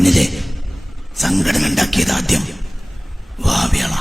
പറഞ്ഞില്ലേ? സംഘടന ഉണ്ടാക്കിയത് ആദ്യം വാവ്യള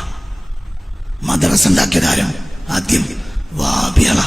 മദ്രസ ഉണ്ടാക്കിയത് ആരും? ആദ്യം വാവ്യള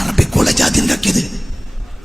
അറബി കോളേജ് ആദ്യം ഉണ്ടാക്കിയത്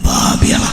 വാവ്യള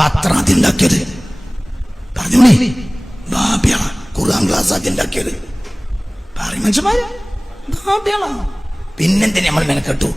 പത്രം ആദ്യം ഉണ്ടാക്കിയത് പറഞ്ഞോളേ. വാബിയള ഖുർആൻ ക്ലാസ് ആദ്യം ഉണ്ടാക്കിയത്. പറയും മനുഷ്യന്മാര്. ബാബിയള പിന്നെന്തിനാ നമ്മൾ മെനക്കെട്ടു?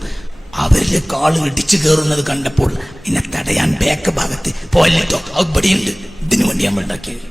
അവരിലെ കാൾ ഇടിച്ചു കയറുന്നത് കണ്ടപ്പോൾ എന്നെ തടയാൻ ബാക്ക് ഭാഗത്ത് പോയല്ലോ അവിടെയുണ്ട്. ഇതിനു വേണ്ടി നമ്മൾ ഉണ്ടാക്കിയത്.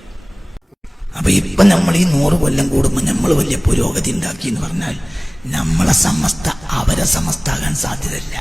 അപ്പൊ ഇപ്പൊ നമ്മൾ ഈ നൂറ് കൊല്ലം കൂടുമ്പോൾ നമ്മൾ വലിയ പുരോഗതി ഉണ്ടാക്കി എന്ന് പറഞ്ഞാൽ നമ്മളെ സമസ്ത അവരെ സമസ്ത ആകാൻ സാധ്യതയില്ല.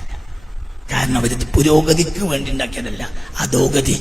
കാരണം അവർ പുരോഗതിക്ക് വേണ്ടി ഉണ്ടാക്കിയതല്ല അധോഗതി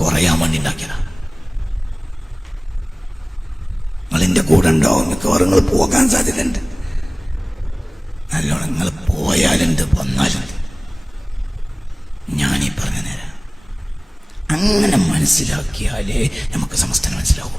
കുറയാൻ വേണ്ടി ഉണ്ടാക്കിയതാണ് നിങ്ങൾ എന്റെ കൂടെ ഉണ്ടാവും മിക്കവാറും നിങ്ങൾ പോകാൻ സാധ്യതയുണ്ട്. നല്ലോണം നിങ്ങൾ പോയാലുണ്ട് വന്നാലും ഞാനീ പറഞ്ഞ നേരം അങ്ങനെ മനസ്സിലാക്കിയാലേ നമുക്ക് സമസ്തം മനസ്സിലാവൂ.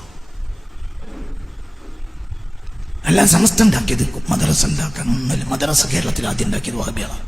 അല്ല സമസ്തം ഉണ്ടാക്കിയത് മദ്രസ ഉണ്ടാക്കാൻ. മദ്രസ കേരളത്തിൽ ആദ്യം ഉണ്ടാക്കിയത് വഹാബികളാണ്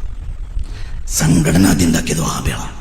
സംഘടന ആദ്യം ഉണ്ടാക്കിയത് വഹാബികളാണ്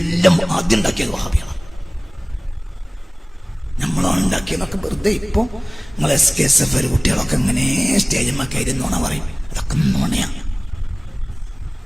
എല്ലാം ആദ്യം ഉണ്ടാക്കിയത് വഹാബികളാണ് നമ്മളാണ് ഉണ്ടാക്കിയതൊക്കെ വെറുതെ ഇപ്പൊ നമ്മൾ എസ് കെ എസ് എഫ് കുട്ടികളൊക്കെ ഇങ്ങനെ സ്റ്റേജമ്മ കയറി നുണ പറയും. അതൊക്കെ നുണയാണ്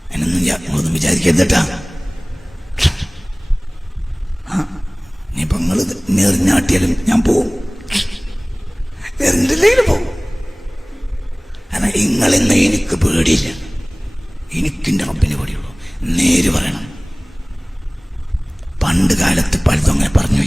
അതിനൊന്നും ഞാൻ- നിങ്ങളൊന്നും വിചാരിക്കരുതട്ടാ. നീ നിങ്ങൾ നെറിഞ്ഞാട്ടിയാലും ഞാൻ പോവും. എറിഞ്ഞില്ലെങ്കിലും പോവും. കാരണം നിങ്ങളിന്ന് എനിക്ക് പേടിയില്ല. എനിക്കിന്റെ റബ്ബിന് പേടിയുള്ളൂ. നേര് പറയണം. പണ്ട് കാലത്ത് പലതും അങ്ങനെ പറഞ്ഞു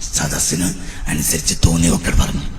സദസ്സിന് അനുസരിച്ച് തോന്നിയൊക്കെ പറഞ്ഞു.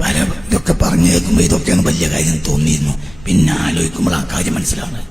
പല ഇതൊക്കെ പറഞ്ഞു കേൾക്കുമ്പോൾ ഇതൊക്കെയാണ് വലിയ കാര്യം തോന്നിയിരുന്നു. പിന്നെ ആലോചിക്കുമ്പോൾ ആ കാര്യം മനസ്സിലാവുന്നത്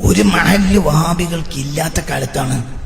ഒരു മഹൽ വഹാബികൾക്ക് ഇല്ലാത്ത കാലത്താണ്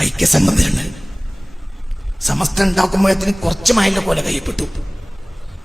ഐക്യസംഘം വരുന്നത്. സമസ്ത ഉണ്ടാക്കുമ്പോഴത്തിന് കുറച്ച് മഹലിനെ പോലെ കൈപ്പെട്ടു.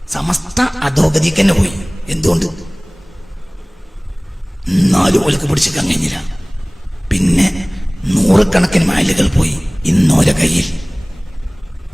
സമസ്ത അധോഗതിക്ക് തന്നെ പോയി. എന്തുകൊണ്ട്? എന്നാലും ഒലക്ക് പിടിച്ച് കഴിഞ്ഞില്ല. പിന്നെ നൂറുകണക്കിന് മയലുകൾ പോയി ഇന്നോരെ കയ്യിൽ.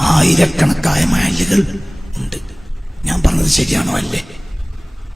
ആയിരക്കണക്കായ മയലുകൾ ഉണ്ട്. ഞാൻ പറഞ്ഞത് ശരിയാണോ അല്ലേ?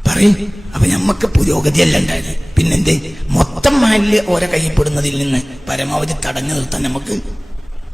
പറയും. അപ്പൊ ഞമ്മക്ക് പുരോഗതിയല്ല ഉണ്ടായത്. പിന്നെന്തേ? മൊത്തം മാലിൽ ഓരോ കയ്യപ്പെടുന്നതിൽ നിന്ന് പരമാവധി തടഞ്ഞു നിർത്താൻ നമുക്ക്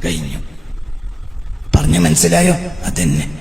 കഴിഞ്ഞു. പറഞ്ഞു മനസ്സിലായോ? അതന്നെ.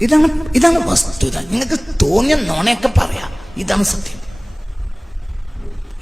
ഇതാണ് ഇതാണ് വസ്തുത. നിങ്ങൾക്ക് തോന്നിയ നോണയൊക്കെ പറയാം. ഇതാണ് സത്യം.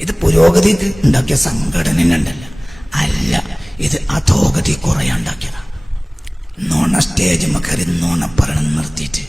ഇത് പുരോഗതി ഉണ്ടാക്കിയ സംഘടന ഉണ്ടല്ല. അല്ല ഇത് അധോഗതി കുറയാൻ ഉണ്ടാക്കിയതാണ് നോണ സ്റ്റേജ് കയറി നോണ പറയണം നിർത്തിയിട്ട്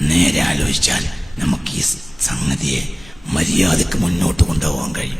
നേരെ ആലോചിച്ചാൽ നമുക്ക് ഈ സംഗതിയെ മര്യാദയ്ക്ക് മുന്നോട്ട് കൊണ്ടുപോകാൻ കഴിയും.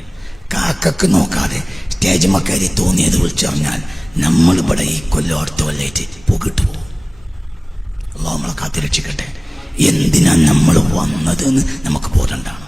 കാക്കക്ക് നോക്കാതെ സ്റ്റേജ് കയറി തോന്നിയത് വിളിച്ചറിഞ്ഞാൽ നമ്മൾ ഇവിടെ ഈ കൊല്ലം അടുത്ത കൊല്ലായിട്ട് പുകിട്ട് പോകും. അള്ളാഹു നമ്മളെ കാത്തിരക്ഷിക്കട്ടെ എന്തിനാ നമ്മൾ വന്നത് എന്ന് നമുക്ക് ബോധമുണ്ടാണ്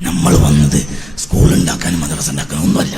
നമ്മൾ വന്നത് സ്കൂൾ ഉണ്ടാക്കാനും മദ്രസ ഉണ്ടാക്കാനും ഒന്നുമല്ല.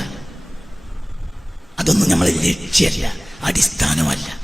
അതൊന്നും നമ്മളെ ലക്ഷ്യമല്ല അടിസ്ഥാനമല്ല.